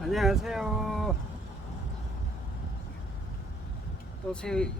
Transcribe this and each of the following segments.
안녕하세요. 또 새,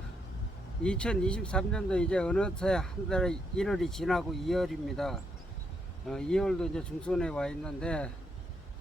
2023년도 이제 어느새 한 달에 1월이 지나고 2월입니다. 어, 2월도 이제 중순에 와 있는데,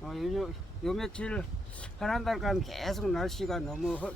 어, 요, 요 며칠 한 한 달간 계속 날씨가 너무 허-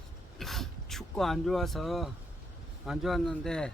춥고 안 좋아서 안 좋았는데,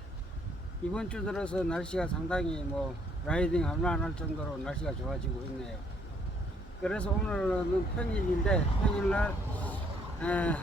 이번 주 들어서 날씨가 상당히 뭐 라이딩 할만할 정도로 날씨가 좋아지고 있네요. 그래서 오늘은 평일인데 평일날 에,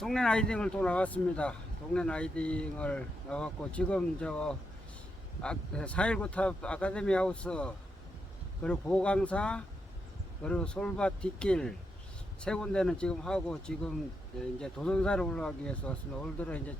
동네 라이딩을 또 나왔습니다. 동네 라이딩을 나왔고 지금 저 아, 419탑 아카데미 하우스 그리고 보강사 그리고 솔밭 뒷길 세 군데는 지금 하고 지금 이제 도전사를 올라가기 위해서 왔습니다. 올 들어 이제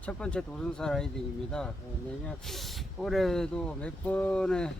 첫 번째 도전사 라이딩입니다. 어, 내년 올해도 몇 번의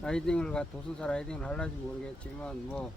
라이딩을 가 도전사 라이딩을 할지 모르겠지만 뭐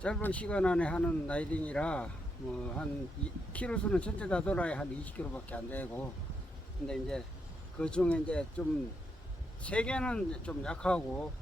짧은 시간 안에 하는 라이딩이라 뭐 한 키로 수는 전체 다 돌아야 한 20km밖에 안 되고 근데 이제 그 중에 이제 좀 세 개는 좀 약하고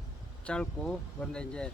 짧고 그런데 이제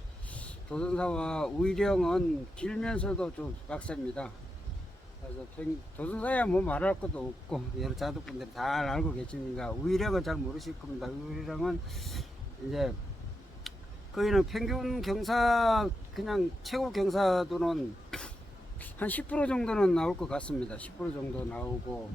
도전사와 우이령은 길면서도 좀 빡셉니다. 그래서 평- 도전사야 뭐 말할 것도 없고 여러 자두분들이 잘 알고 계시니까 우이령은 잘 모르실 겁니다. 우이령은 이제 거기는 평균 경사 그냥 최고 경사도는 한 10% 정도는 나올 것 같습니다. 10% 정도 나오고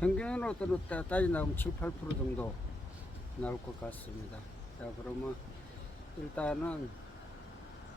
평균으로 따진다면 7, 8% 정도 나올 것 같습니다. 자 그러면 일단은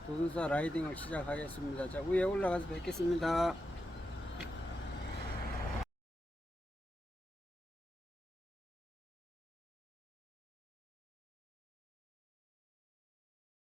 도전사 라이딩을 시작하겠습니다. 자 위에 올라가서 뵙겠습니다.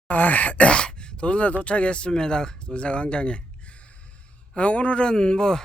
아, 도전사 도착했습니다. 도전사 광장에. 아, 오늘은 뭐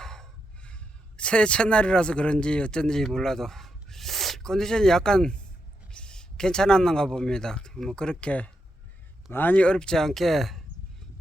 새해 첫날이라서 그런지 어쩐지 몰라도 컨디션이 약간 괜찮았는가 봅니다. 뭐 그렇게 많이 어렵지 않게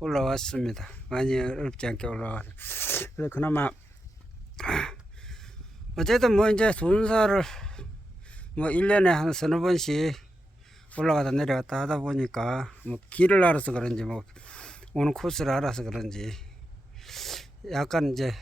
올라왔습니다. 많이 어렵지 않게 올라왔어요. 그래서 그나마 어쨌든 뭐 이제 도전사를 뭐 1년에 한 서너 번씩 올라가다 내려갔다 하다 보니까 뭐 길을 알아서 그런지 뭐 오는 코스를 알아서 그런지 약간 이제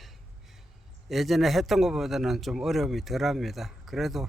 예전에 했던 것보다는 좀 어려움이 덜 합니다. 그래도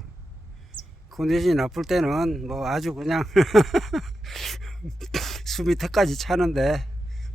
컨디션이 나쁠 때는 뭐 아주 그냥 숨이 턱까지 차는데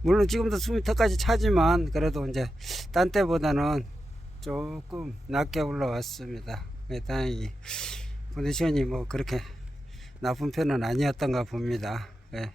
물론 지금도 숨이 턱까지 차지만 그래도 이제 딴 때보다는 조금 낮게 올라왔습니다. 네, 다행히 컨디션이 뭐 그렇게 나쁜 편은 아니었던가 봅니다. 예.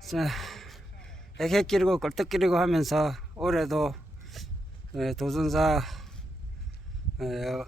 자, 액해끼리고 껄떡끼리고 하면서 올해도 예, 도전사 예,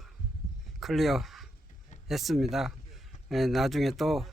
클리어 했습니다. 예, 나중에 또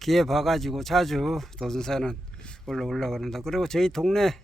기회 봐가지고 자주 도전사는 올라 올라가는다. 그리고 저희 동네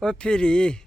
어필이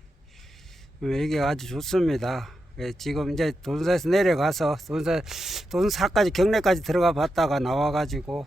예, 이게 아주 좋습니다. 예, 지금 이제 돈사에서 내려가서 돈사 돈사까지 경내까지 들어가 봤다가 나와가지고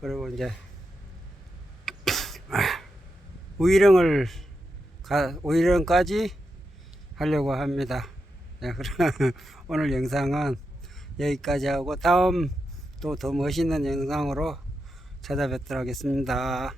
그리고 이제 우이령을 가 우이령까지 하려고 합니다. 네, 그럼 오늘 영상은 여기까지 하고 다음 또 더 멋있는 영상으로 찾아뵙도록 하겠습니다.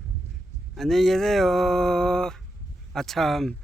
안녕히 계세요. 아참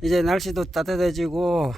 이제 날씨도 따뜻해지고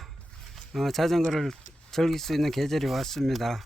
어, 자전거를 즐길 수 있는 계절이 왔습니다.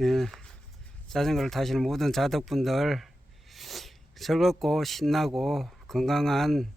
예, 자전거를 타시는 모든 자덕분들 즐겁고 신나고 건강한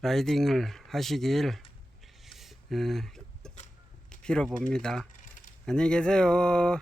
라이딩을 하시길 예, 빌어봅니다. 안녕히 계세요.